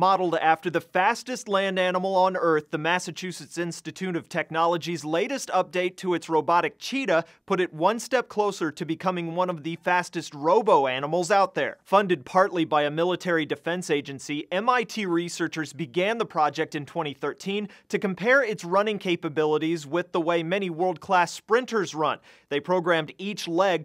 Modeled after the fastest land animal on Earth, the Massachusetts Institute of Technology's latest update to its robotic cheetah put it one step closer to becoming one of the fastest robo animals out there. Funded partly by a military defense agency, MIT researchers began the project in 2013 to compare its running capabilities with the way many world class sprinters run. They programmed each leg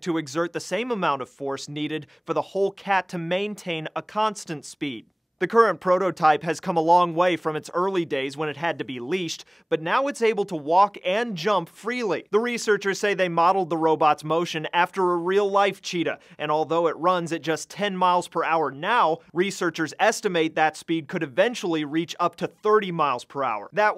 to exert the same amount of force needed for the whole cat to maintain a constant speed. The current prototype has come a long way from its early days when it had to be leashed, but now it's able to walk and jump freely. The researchers say they modeled the robot's motion after a real life cheetah, and although it runs at just 10 miles per hour now, researchers estimate that speed could eventually reach up to 30 miles per hour. That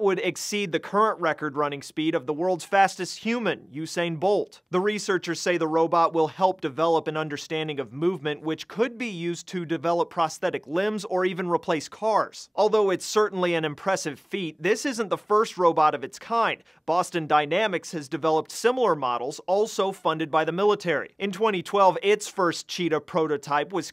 would exceed the current record running speed of the world's fastest human, Usain Bolt. The researchers say the robot will help develop an understanding of movement, which could be used to develop prosthetic limbs or even replace cars. Although it's certainly an impressive feat, this isn't the first robot of its kind. Boston Dynamics has developed similar models, also funded by the military. In 2012, its first Cheetah prototype was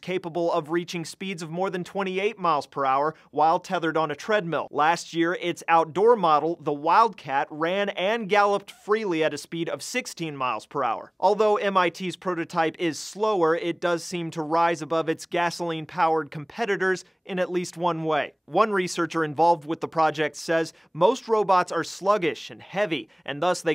capable of reaching speeds of more than 28 miles per hour while tethered on a treadmill. Last year, its outdoor model, the Wildcat, ran and galloped freely at a speed of 16 miles per hour. Although MIT's prototype is slower, it does seem to rise above its gasoline-powered competitors in at least one way. One researcher involved with the project says most robots are sluggish and heavy, and thus they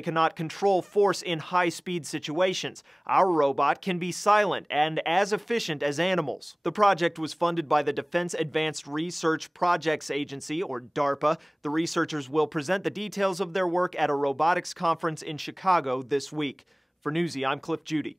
cannot control force in high speed situations. Our robot can be silent and as efficient as animals. The project was funded by the Defense Advanced Research Projects Agency, or DARPA. The researchers will present the details of their work at a robotics conference in Chicago this week. For Newsy, I'm Cliff Judy.